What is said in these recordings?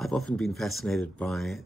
I've often been fascinated by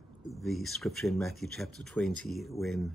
the scripture in Matthew chapter 20 when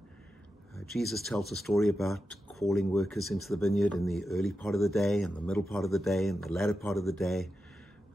uh, Jesus tells a story about calling workers into the vineyard in the early part of the day and the middle part of the day and the latter part of the day,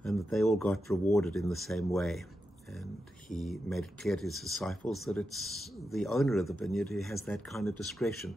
and that they all got rewarded in the same way. And he made it clear to his disciples that it's the owner of the vineyard who has that kind of discretion.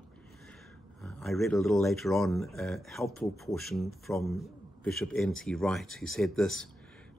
Uh, I read a little later on a helpful portion from Bishop N.T. Wright, who said this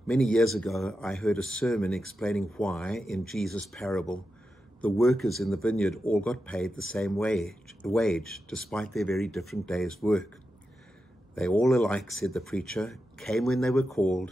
Many years ago, I heard a sermon explaining why, in Jesus' parable, the workers in the vineyard all got paid the same wage, wage, despite their very different day's work. They all alike, said the preacher, came when they were called,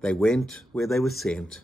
they went where they were sent,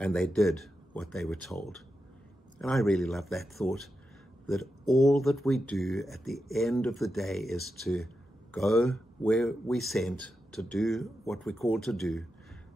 and they did what they were told. And I really love that thought that all that we do at the end of the day is to go where we sent to do what we're called to do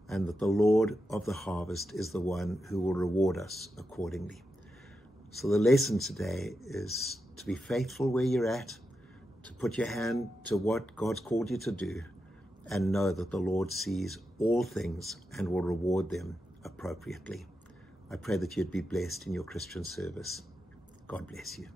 and that the Lord of the harvest is the one who will reward us accordingly. So the lesson today is to be faithful where you're at, to put your hand to what God's called you to do, and know that the Lord sees all things and will reward them appropriately. I pray that you'd be blessed in your Christian service. God bless you.